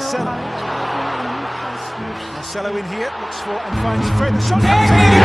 Marcelo. Marcelo in here, looks for and finds Fred. The shot.